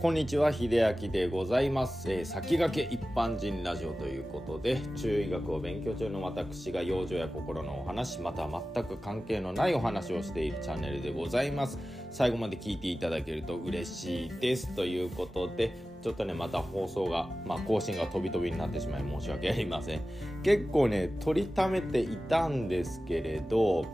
こんにちは秀明でございます、えー先駆け一般人ラジオということで中医学を勉強中の私が養生や心のお話また全く関係のないお話をしているチャンネルでございます。最後まで聞いていただけると嬉しいですということでちょっとねまた放送が、まあ、更新が飛び飛びになってしまい申し訳ありません。結構ね取りためていたんですけれど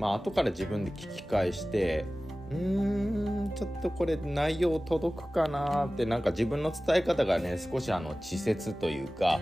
まあ後から自分で聞き返してうーんちょっとこれ内容届くかなってなんか自分の伝え方がね少しあの稚拙というか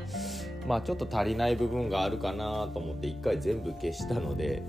まあちょっと足りない部分があるかなと思って一回全部消したので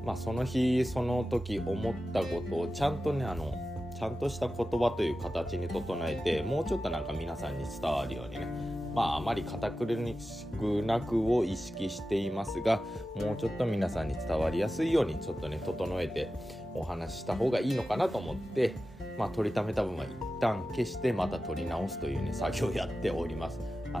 まあその日その時思ったことをちゃんとねあのちゃんとした言葉という形に整えてもうちょっとなんか皆さんに伝わるようにねまああまり堅苦しくなくを意識していますがもうちょっと皆さんに伝わりやすいようにちょっとね整えてお話しした方がいいのかなと思って、まあ、取りためた分は一旦消してまた取り直すというね作業をやっております。あ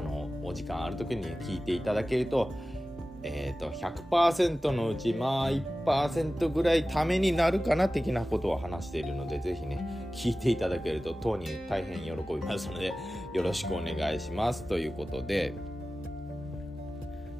のお時間ある時に聞いていただけるとえー、と100%のうちまあ1%ぐらいためになるかな的なことを話しているのでぜひね聞いていただけると当に大変喜びますのでよろしくお願いしますということで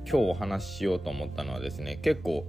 今日お話ししようと思ったのはですね結構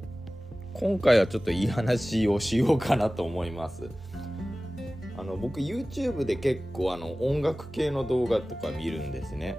今回はちょっといい話をしようかなと思います。あの僕 YouTube で結構あの音楽系の動画とか見るんですね。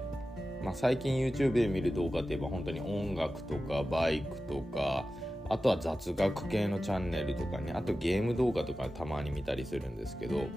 まあ、最近 YouTube で見る動画といえば本当に音楽とかバイクとかあとは雑学系のチャンネルとかねあとゲーム動画とかたまに見たりするんですけど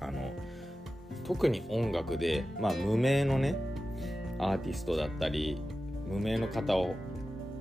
あの特に音楽で、まあ、無名のねアーティストだったり無名の方を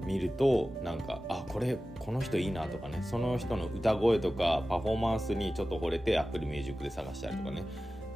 見るとなんかあこれこの人いいなとかねその人の歌声とかパフォーマンスにちょっと惚れて Apple Music で探したりとかね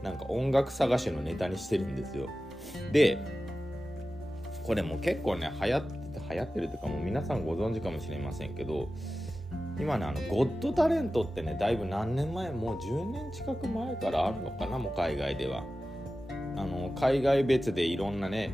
なんか音楽探しのネタにしてるんですよ。でこれも結構ね流行って流行ってるというかもう皆さんご存知かもしれませんけど今ねあのゴッドタレントってねだいぶ何年前もう10年近く前からあるのかなもう海外では。あの海外別でいろんなね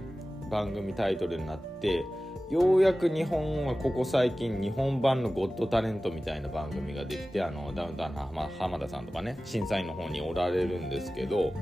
番組タイトルになってようやく日本はここ最近日本版のゴッドタレントみたいな番組ができてあのダウンタウンの浜浜田さんとかね審査員の方におられるんですけど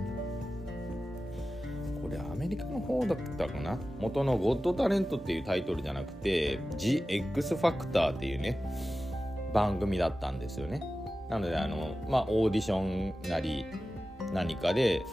これアメリカの方だったかな？元の「ゴッドタレント」っていうタイトルじゃなくて「The X Factor」っていうね番組だったんですよね。なのであのまあオーディションなり何かで、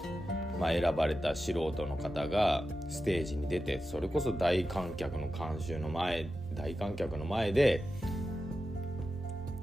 まあ、選ばれた素人の方がステージに出てそれこそ大観客の監修の前大観客の前で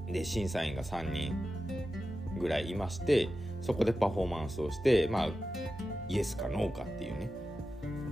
で審査員が3人ぐらいいましてそこでパフォーマンスをしてまあイエスかノーかっていうね。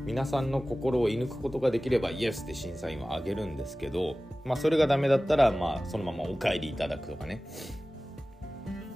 皆さんの心を射抜くことができればイエスって審査員はあげるんですけど、まあ、それがダメだったら、まあ、そのままお帰りいただくとかね。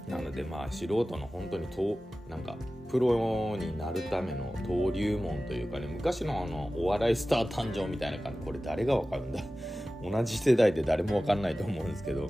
なのでまあ素人の本当にとなんかプロになるための登竜門というかね昔のあのお笑いスター誕生みたいな感じ。これ誰がわかるんだ？同じ世代で誰もわかんないと思うんですけど。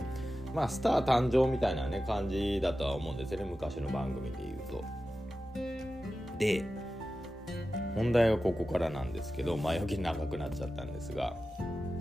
まあスター誕生みたいなね感じだとは思うんですよね昔の番組で言うと。で本題はここからなんですけど前置き長くなっちゃったんですが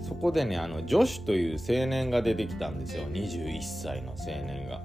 そこでねあの女子という青年が出てきたんですよ。21歳の青年が。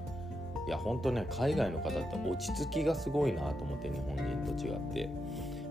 いや本当ね海外の方って落ち着きがすごいなと思って日本人と違って。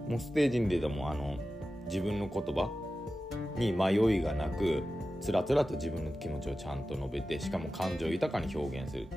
もうステージに出てもあの自分の言葉に迷いがなくつらつらと自分の気持ちをちゃんと述べてしかも感情豊かに表現する。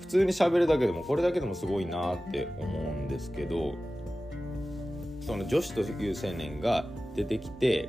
普通に喋るだけでもこれだけでもすごいなって思うんですけどその女子という青年が出てきて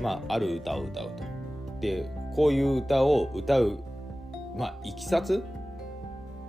まあある歌を歌うと。でこういう歌を歌うまあいきさつ？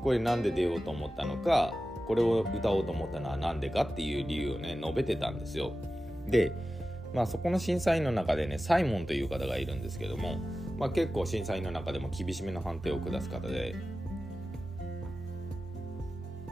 これなんで出ようと思ったのか？これを歌おうと思ったのは何でかっていう理由をね述べてたんですよ。でまあそこの審査員の中でねサイモンという方がいるんですけども、まあ、結構審査員の中でも厳しめの判定を下す方で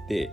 で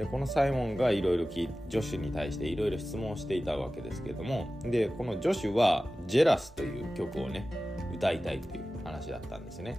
でこのサイモンがいろいろ女子に対していろいろ質問をしていたわけですけどもでこの女子は「ジェラス」という曲をね歌いたいっていう話だったんですね。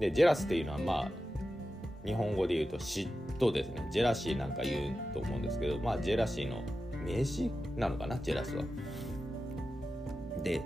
でジェラスっていうのはまあ日本語で言うと嫉妬ですね。ジェラシーなんか言うと思うんですけどまあジェラシーの名詞なのかな？ジェラスは。で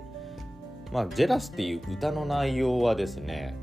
まあジェラスっていう歌の内容はですね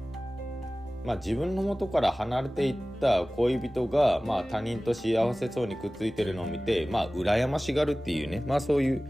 まあ、自分の元から離れていった恋人が、まあ、他人と幸せそうにくっついてるのを見て、まあ、羨ましがるっていうね、まあ、そういう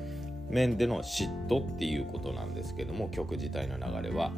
面での嫉妬っていうことなんですけども曲自体の流れは。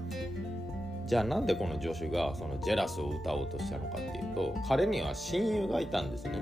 じゃあなんでこの助手がそのジェラスを歌おうとしたのかっていうと彼には親友がいたんですね。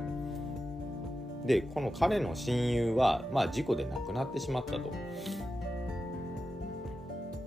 でこの彼の親友は、まあ、事故で亡くなってしまったと。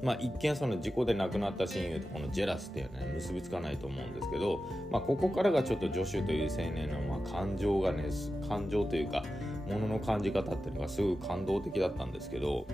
まあ、一見その事故で亡くなった親友とこのジェラスっていうのは、ね、結びつかないと思うんですけど、まあ、ここからがちょっとジョシュという青年のま感情がね感情というかものの感じ方っていうのがすごく感動的だったんですけど、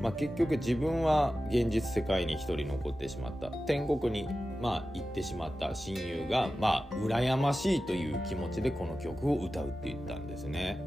まあ、結局自分は現実世界に一人残ってしまった天国にま行ってしまった親友がまあ羨ましいという気持ちでこの曲を歌うって言ったんですね。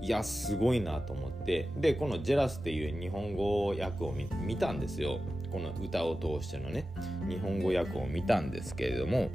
いやすごいなと思って。でこの「ジェラス」っていう日本語訳を見たんですよ。この歌を通してのね。日本語訳を見たんですけれども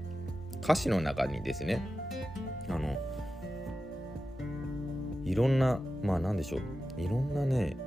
歌詞の中にですねあのいろんなまあ何でしょう。いろんなね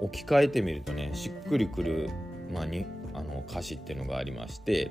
置き換えてみるとねしっくりくる、まあ、にあの歌詞っていうのがありまして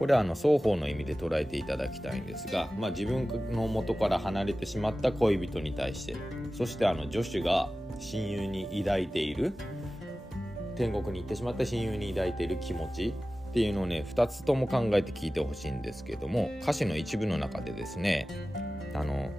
これはあの双方の意味で捉えていただきたいんですが、まあ、自分の元から離れてしまった恋人に対してそしてあの女子が親友に抱いている天国に行ってしまった親友に抱いている気持ちっていうのをね2つとも考えて聞いてほしいんですけども歌詞の一部の中でですねあの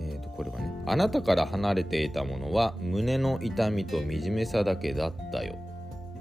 えー、とこれはね「あなたから離れていたものは胸の痛みと惨めさだけだったよ」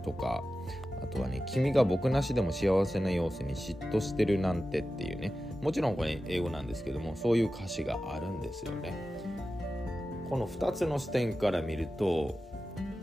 とかあとはね、君が僕なしでも幸せな様子に嫉妬してるなんてっていうね、もちろんこれ英語なんですけども、そういう歌詞があるんですよね。この2つの視点から見ると、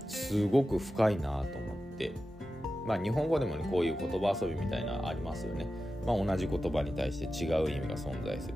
すごく深いなと思って、まあ日本語でもね、こういう言葉遊びみたいなありますよね。まあ同じ言葉に対して違う意味が存在する。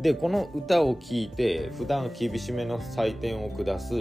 でこの歌を聴いて普段厳しめの採点を下す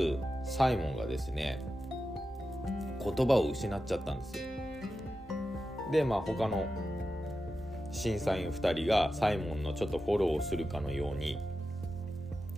サイモンがですね言葉を失っちゃったんですよ。でまあ他の審査員2人がサイモンのちょっとフォローをするかのように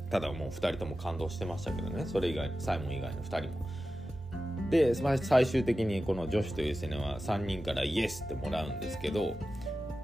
ただもう2人とも感動してましたけどね。それ以外サイモン以外の2人も。で最終的にこの女子という青年は3人からイエスってもらうんですけど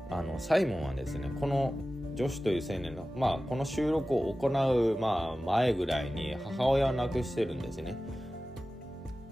あのサイモンはですねこの女子という青年の、まあ、この収録を行う、まあ、前ぐらいに母親を亡くしてるんですね。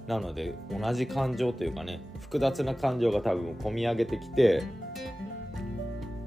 なので同じ感情というかね複雑な感情が多分込み上げてきて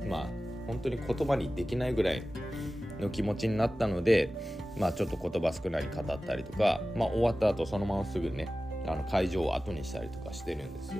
まあ本当に言葉にできないぐらいの気持ちになったのでまあちょっと言葉少ない語ったりとか、まあ、終わった後そのまますぐねあの会場を後にしたりとかしてるんですよ。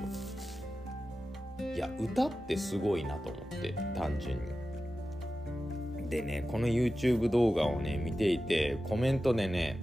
いや歌ってすごいなと思って単純に。でねこの YouTube 動画をね見ていてコメントでね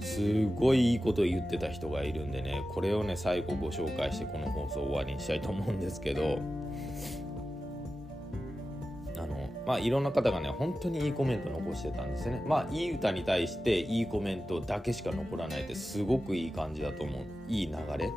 すごいいいこと言ってた人がいるんでねこれをね最後ご紹介してこの放送終わりにしたいと思うんですけどあのまあいろんな方がね本当にいいコメント残してたんですね。まあいい歌に対していいコメントだけしか残らないってすごくいい感じだと思う。いい流れ。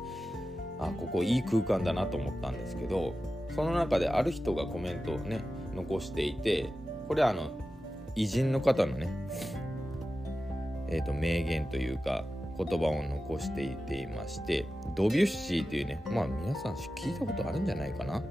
あここいい空間だなと思ったんですけどその中である人がコメントをね残していてこれはあの偉人の方のねえーと、名言というか言葉を残していていましてドビュッシーというねまあ皆さん聞いたことあるんじゃないかな。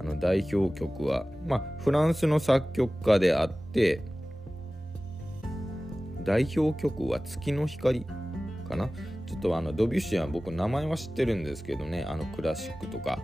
あの代表曲は、まあ、フランスの作曲家であって代表曲は月の光かな。ちょっとあのドビュッシーは僕名前は知ってるんですけどねあのクラシックとか。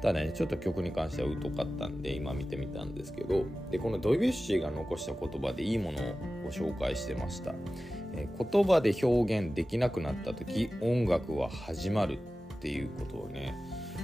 ただね。ちょっと曲に関しては疎かったんで今見てみたんですけど。でこのドビュッシーが残した言葉でいいものをご紹介してました、えー、言葉で表現できなくなった時音楽は始まるっていうことをね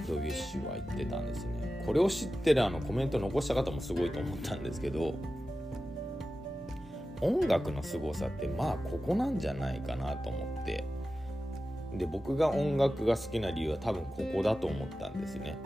ドビュッシーは言ってたんですね。これを知ってるあのコメント残した方もすごいと思ったんですけど音楽の凄さってまあここなんじゃないかなと思って。で僕が音楽が好きな理由は多分ここだと思ったんですね。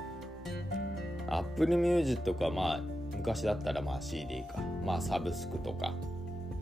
Apple Music とかまあ昔だったらまあ CD か。まあサブスクとか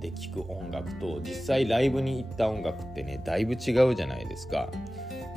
で聴く音楽と実際ライブに行った音楽ってねだいぶ違うじゃないですか。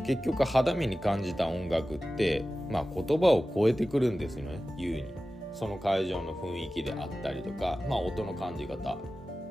結局肌身に感じた音楽ってまあ言葉を超えてくるんですよね優に。その会場の雰囲気であったりとかまあ音の感じ方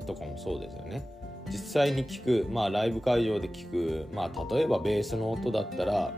とかもそうですよね。実際に聞くまあライブ会場で聞くまあ例えばベースの音だったら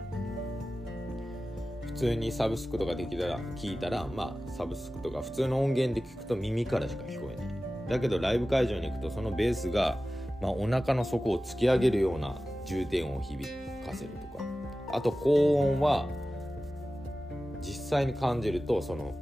普通にサブスクとかできたら聞いたらまあサブスクとか普通の音源で聞くと耳からしか聞こえない。だけどライブ会場に行くとそのベースが、まあ、お腹の底を突き上げるような重点音を響かせるとか。あと高音は実際に感じるとその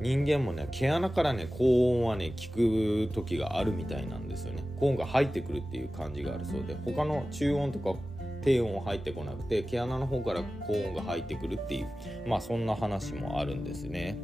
人間もね毛穴からね高音はね聞く時があるみたいなんですよね。高音が入ってくるっていう感じがあるそうで他の中音とか低音は入ってこなくて毛穴の方から高音が入ってくるっていうまあそんな話もあるんですね。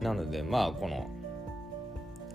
なのでまあこの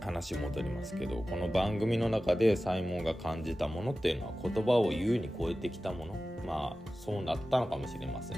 話戻りますけどこの番組の中でサイモンが感じたものっていうのは言葉を言うに超えてきたもの。まあそうなったのかもしれません。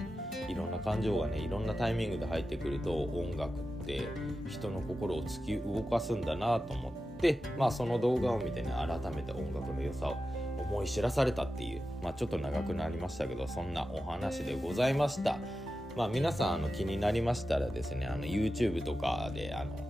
いろんな感情がねいろんなタイミングで入ってくると音楽って人の心を突き動かすんだなと思ってまあその動画を見てね改めて音楽の良さを思い知らされたっていうまあちょっと長くなりましたけどそんなお話でございました。まあ皆さんあの気になりましたらですねあの YouTube とかであの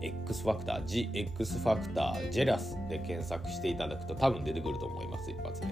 X ファクター GX ファクタージェラスで検索していただくと多分出てくると思います一発で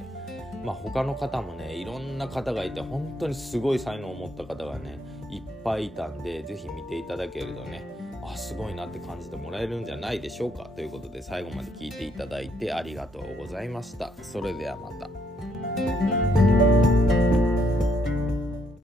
まあ他の方もねいろんな方がいて本当にすごい才能を持った方がねいっぱいいたんで是非見ていただけるとねあすごいなって感じてもらえるんじゃないでしょうか。ということで最後まで聞いていただいてありがとうございました。それではまた。